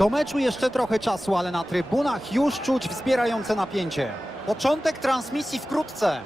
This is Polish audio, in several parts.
Do meczu jeszcze trochę czasu, ale na trybunach już czuć wzbierające napięcie. Początek transmisji wkrótce.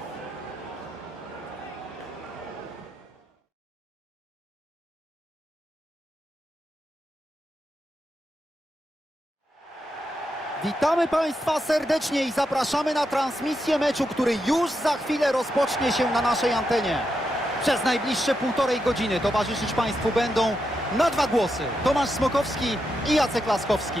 Witamy Państwa serdecznie i zapraszamy na transmisję meczu, który już za chwilę rozpocznie się na naszej antenie. Przez najbliższe półtorej godziny towarzyszyć Państwu będą na dwa głosy Tomasz Smokowski i Jacek Laskowski.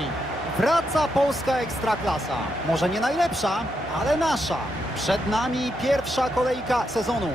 Wraca polska ekstraklasa. Może nie najlepsza, ale nasza. Przed nami pierwsza kolejka sezonu.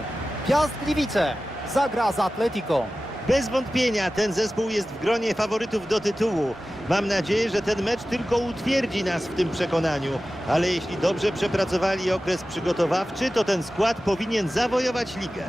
Piast Gliwice zagra z Atletico. Bez wątpienia ten zespół jest w gronie faworytów do tytułu. Mam nadzieję, że ten mecz tylko utwierdzi nas w tym przekonaniu. Ale jeśli dobrze przepracowali okres przygotowawczy, to ten skład powinien zawojować ligę.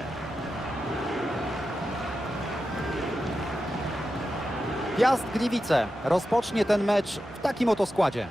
Piast Gliwice rozpocznie ten mecz w takim oto składzie.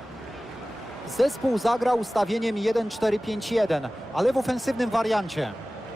Zespół zagrał ustawieniem 1-4-5-1, ale w ofensywnym wariancie.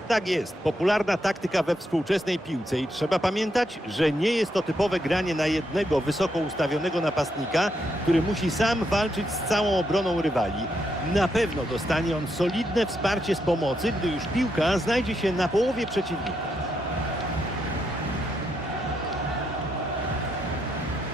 Tak jest, popularna taktyka we współczesnej piłce i trzeba pamiętać, że nie jest to typowe granie na jednego wysoko ustawionego napastnika, który musi sam walczyć z całą obroną rywali. Na pewno dostanie on solidne wsparcie z pomocy, gdy już piłka znajdzie się na połowie przeciwnika.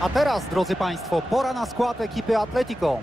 A teraz, drodzy Państwo, pora na skład ekipy Atletico.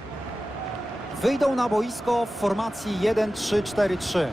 Wyjdą na boisko w formacji 1-3-4-3.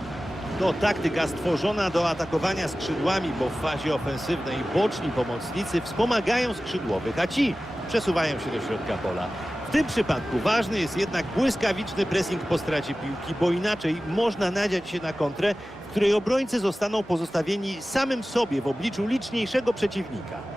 To taktyka stworzona do atakowania skrzydłami, bo w fazie ofensywnej boczni pomocnicy wspomagają skrzydłowych, a ci przesuwają się do środka pola. W tym przypadku ważny jest jednak błyskawiczny pressing po stracie piłki, bo inaczej można nadziać się na kontrę, w której obrońcy zostaną pozostawieni samym sobie w obliczu liczniejszego przeciwnika.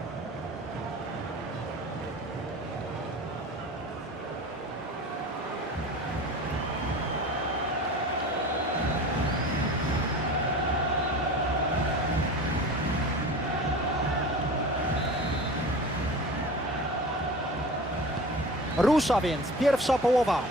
Rusza więc pierwsza połowa.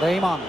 Lejman.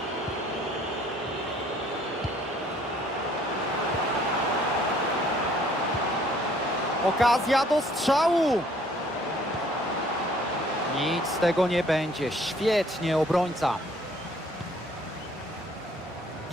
Okazja do strzału. Nic z tego nie będzie. Świetnie obrońca.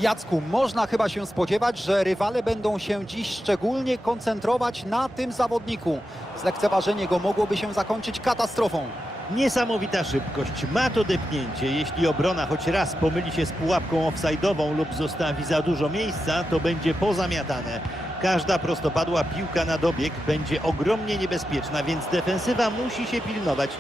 Jacku, można chyba się spodziewać, że rywale będą się dziś szczególnie koncentrować na tym zawodniku. Zlekceważenie go mogłoby się zakończyć katastrofą. Niesamowita szybkość, ma to depnięcie. Jeśli obrona choć raz pomyli się z pułapką offside'ową lub zostawi za dużo miejsca, to będzie pozamiatane. Każda prostopadła piłka na dobieg będzie ogromnie niebezpieczna, więc defensywa musi się pilnować,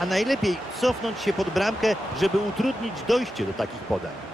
a najlepiej cofnąć się pod bramkę, żeby utrudnić dojście do takich podań.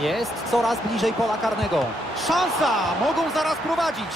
Jest coraz bliżej pola karnego. Szansa! Mogą zaraz prowadzić.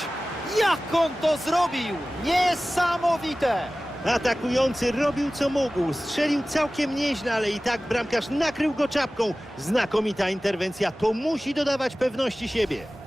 Jak on to zrobił? Niesamowite! Atakujący robił co mógł, strzelił całkiem nieźle, ale i tak bramkarz nakrył go czapką. Znakomita interwencja, to musi dodawać pewności siebie.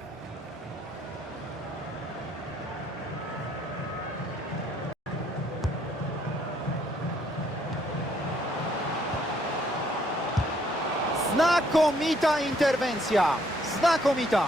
Znakomita interwencja! Znakomita!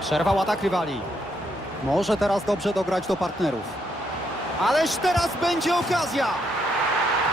Przerwał atak rywali. Może teraz dobrze dograć do partnerów. Ależ teraz będzie okazja!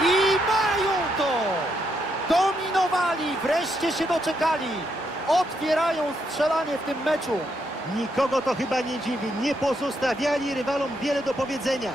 I mają to! Dominowali! Wreszcie się doczekali! Otwierają strzelanie w tym meczu. Nikogo to chyba nie dziwi, nie pozostawiali rywalom wiele do powiedzenia.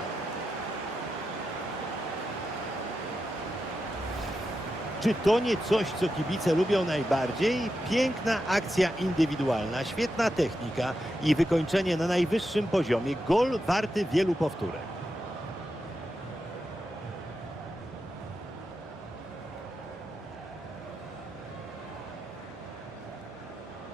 Czy to nie coś, co kibice lubią najbardziej? Piękna akcja indywidualna, świetna technika i wykończenie na najwyższym poziomie. Gol warty wielu powtórek.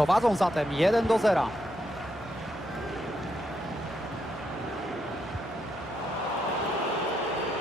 Prowadzą zatem 1 do 0.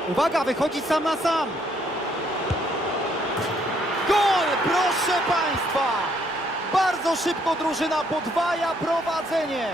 Uwaga, wychodzi sam na sam. Gol, proszę Państwa! Bardzo szybko drużyna podwaja prowadzenie.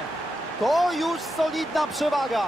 To już solidna przewaga.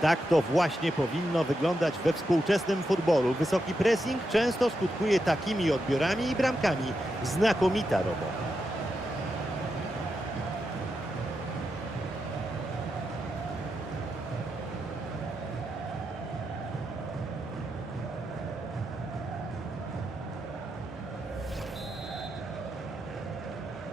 Tak to właśnie powinno wyglądać we współczesnym futbolu. Wysoki pressing często skutkuje takimi odbiorami i bramkami. Znakomita robota.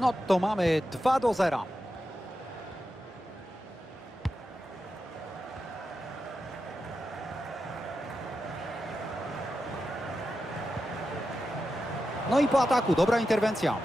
No to mamy 2 do 0. No i po ataku, dobra interwencja.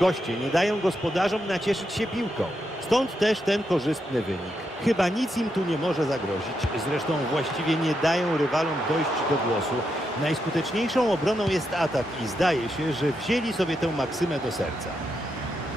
Goście nie dają gospodarzom nacieszyć się piłką. Stąd też ten korzystny wynik. Chyba nic im tu nie może zagrozić. Zresztą właściwie nie dają rywalom dojść do głosu. Najskuteczniejszą obroną jest atak i zdaje się, że wzięli sobie tę maksymę do serca.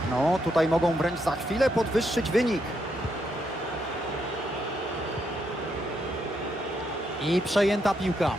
No, tutaj mogą wręcz za chwilę podwyższyć wynik. I przejęta piłka.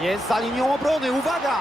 Jest za linią obrony, uwaga!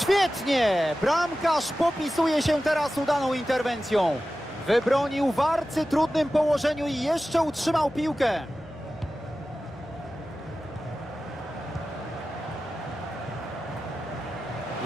Świetnie! Bramkarz popisuje się teraz udaną interwencją. Wybronił w arcy trudnym położeniu i jeszcze utrzymał piłkę.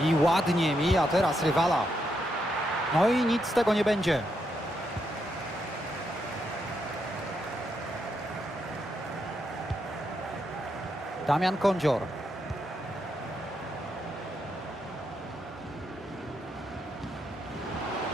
I ładnie mija teraz rywala. No i nic z tego nie będzie. Damian Kądzior.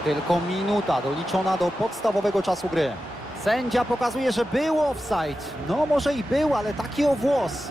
Tylko minuta doliczona do podstawowego czasu gry. Sędzia pokazuje, że był offside. No może i był, ale taki o włos.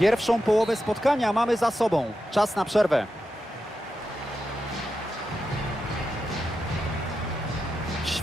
Pierwszą połowę spotkania mamy za sobą. Czas na przerwę.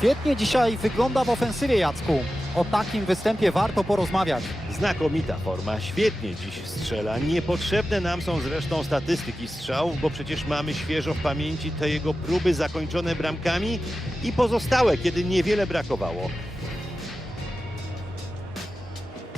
Świetnie dzisiaj wygląda w ofensywie Jacku. O takim występie warto porozmawiać. Znakomita forma, świetnie dziś strzela. Niepotrzebne nam są zresztą statystyki strzałów, bo przecież mamy świeżo w pamięci te jego próby zakończone bramkami i pozostałe, kiedy niewiele brakowało.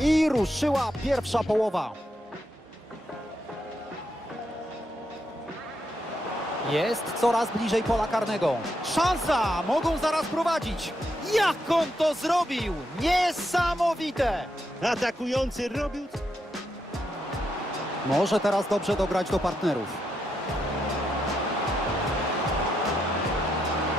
I ruszyła pierwsza połowa. Jest coraz bliżej pola karnego. Szansa! Mogą zaraz prowadzić. Jak on to zrobił? Niesamowite! Atakujący robił... Może teraz dobrze dobrać do partnerów.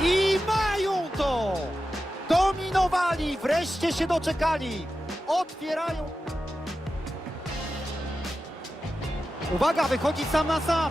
I mają to! Dominowali, wreszcie się doczekali. Otwierają. Uwaga, wychodzi sam na sam.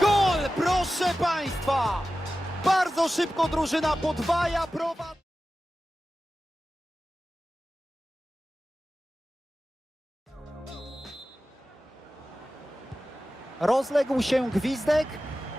Gol, proszę Państwa! Bardzo szybko drużyna podwaja prowadzi. Rozległ się gwizdek.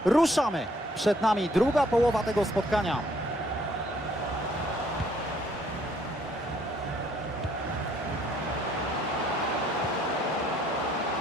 Ruszamy. Przed nami druga połowa tego spotkania.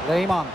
Lejman.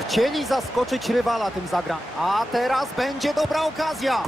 Chcieli zaskoczyć rywala tym zagra. A teraz będzie dobra okazja.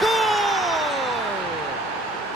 Gol!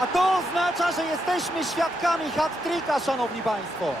A to oznacza, że jesteśmy świadkami hat-tricka, szanowni państwo.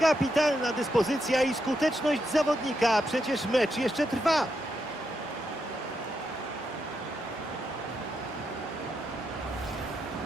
Kapitalna dyspozycja i skuteczność zawodnika, przecież mecz jeszcze trwa.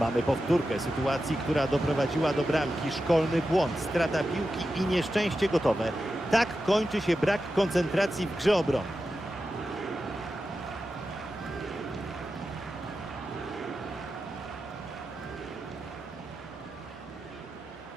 Mamy powtórkę sytuacji, która doprowadziła do bramki. Szkolny błąd, strata piłki i nieszczęście gotowe. Tak kończy się brak koncentracji w grze obrony.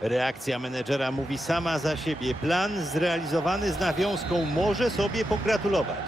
Reakcja menedżera mówi sama za siebie. Plan zrealizowany z nawiązką może sobie pogratulować.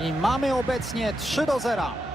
I mamy obecnie 3 do 0.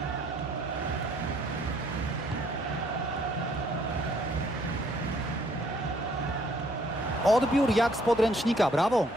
Odbiór jak z podręcznika, brawo.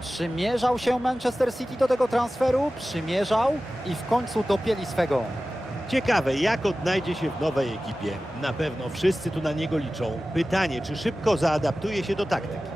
Przymierzał się Manchester City do tego transferu, przymierzał i w końcu dopięli swego. Ciekawe, jak odnajdzie się w nowej ekipie. Na pewno wszyscy tu na niego liczą. Pytanie, czy szybko zaadaptuje się do taktyki.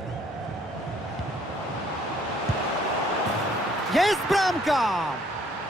Jest bramka!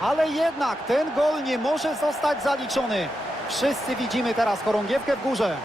Ale jednak ten gol nie może zostać zaliczony. Wszyscy widzimy teraz chorągiewkę w górze.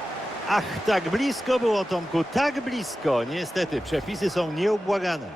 Ach, tak blisko było Tomku, tak blisko. Niestety, przepisy są nieubłagane.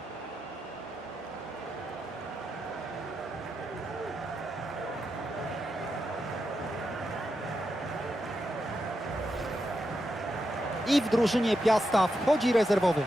I w drużynie Piasta wchodzi rezerwowy.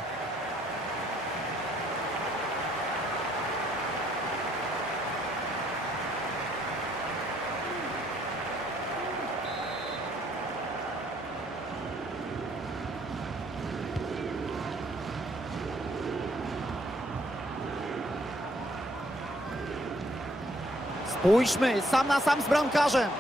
Spójrzmy, sam na sam z bramkarzem.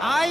Aj!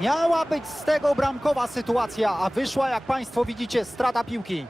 Miała być z tego bramkowa sytuacja, a wyszła, jak Państwo widzicie, strata piłki.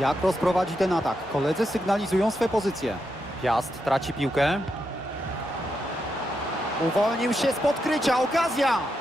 Jak rozprowadzi ten atak? Koledzy sygnalizują swe pozycje. Piast traci piłkę. Uwolnił się z podkrycia, okazja!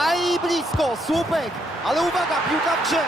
Aj, blisko, słupek, ale uwaga, piłka w grze.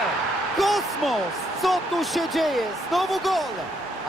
Kosmos, co tu się dzieje? Znowu gol,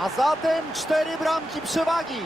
a zatem cztery bramki przewagi.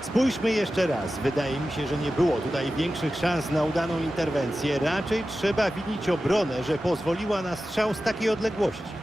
Spójrzmy jeszcze raz. Wydaje mi się, że nie było tutaj większych szans na udaną interwencję. Raczej trzeba winić obronę, że pozwoliła na strzał z takiej odległości.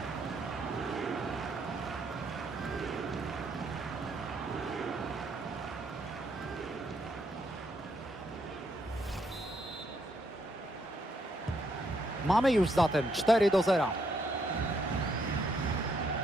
Mamy już zatem 4 do 0.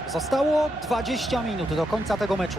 Zostało 20 minut do końca tego meczu.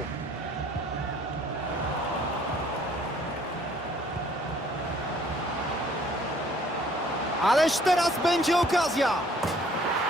Ależ teraz będzie okazja.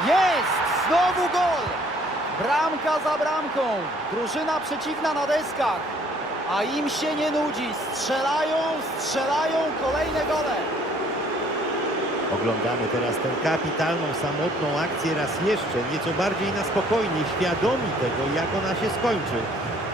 Jest! Znowu gol! Bramka za bramką. Drużyna przeciwna na deskach. A im się nie nudzi. Strzelają, strzelają kolejne gole. Oglądamy teraz tę kapitalną, samotną akcję raz jeszcze, nieco bardziej na spokojnie, świadomi tego, jak ona się skończy.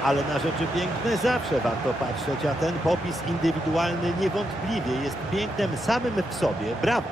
Ale na rzeczy piękne zawsze warto patrzeć, a ten popis indywidualny niewątpliwie jest pięknem samym w sobie. Brawo!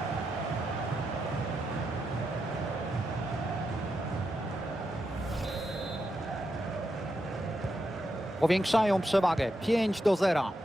Powiększają przewagę 5 do 0.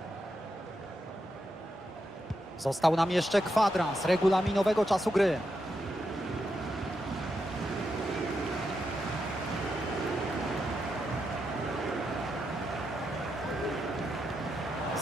Został nam jeszcze kwadrans regulaminowego czasu gry.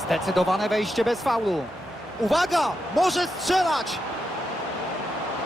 Zdecydowane wejście bez faulu. Uwaga! Może strzelać!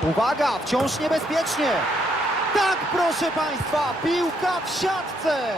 Uwaga! Wciąż niebezpiecznie! Tak, proszę Państwa! Piłka w siatce!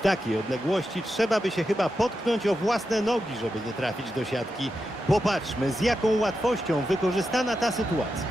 Z takiej odległości trzeba by się chyba potknąć o własne nogi, żeby nie trafić do siatki. Popatrzmy, z jaką łatwością wykorzystana ta sytuacja.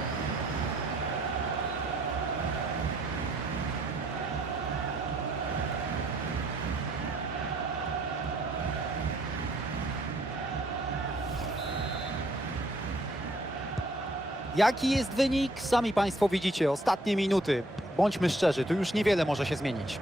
Jaki jest wynik? Sami Państwo widzicie, ostatnie minuty. Bądźmy szczerzy, tu już niewiele może się zmienić.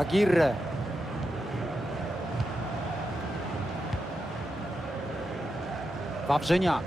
Aguirre. Wawrzyniak.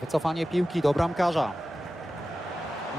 Wycofanie piłki do bramkarza.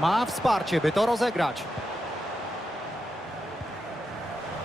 Ma wsparcie, by to rozegrać.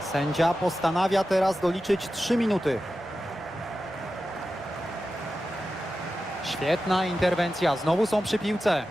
Sędzia postanawia teraz doliczyć 3 minuty. Świetna interwencja, znowu są przy piłce.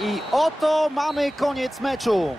I oto mamy koniec meczu.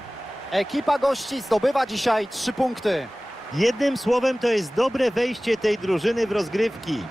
Ekipa gości zdobywa dzisiaj trzy punkty. Jednym słowem to jest dobre wejście tej drużyny w rozgrywki.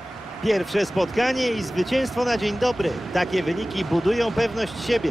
Pierwsze spotkanie i zwycięstwo na dzień dobry. Takie wyniki budują pewność siebie.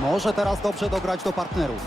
Może teraz dobrze dograć do partnerów.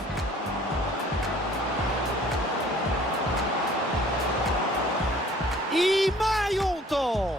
I mają to!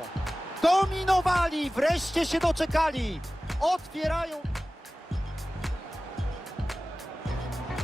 Dominowali, wreszcie się doczekali. Otwierają.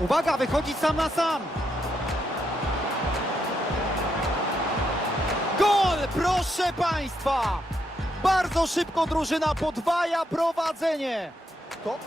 Uwaga, wychodzi sam na sam. Gol, proszę Państwa! Bardzo szybko drużyna podwaja prowadzenie. To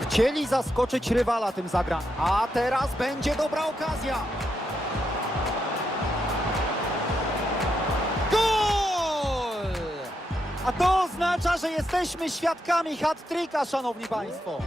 Chcieli zaskoczyć rywala tym zagra. A teraz będzie dobra okazja. Gol! A to oznacza, że jesteśmy świadkami hat-tricka, szanowni państwo.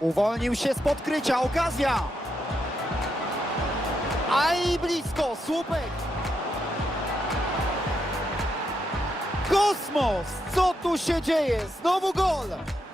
Uwolnił się z podkrycia, okazja. A i blisko, słupek. Kosmos! Co tu się dzieje? Znowu gol!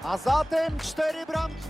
A zatem cztery bramki.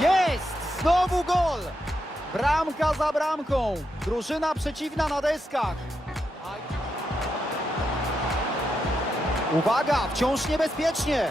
Jest! Znowu gol! Bramka za bramką. Drużyna przeciwna na deskach. Uwaga, wciąż niebezpiecznie.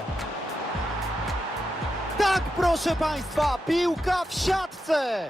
Tak, proszę Państwa, piłka w siatce.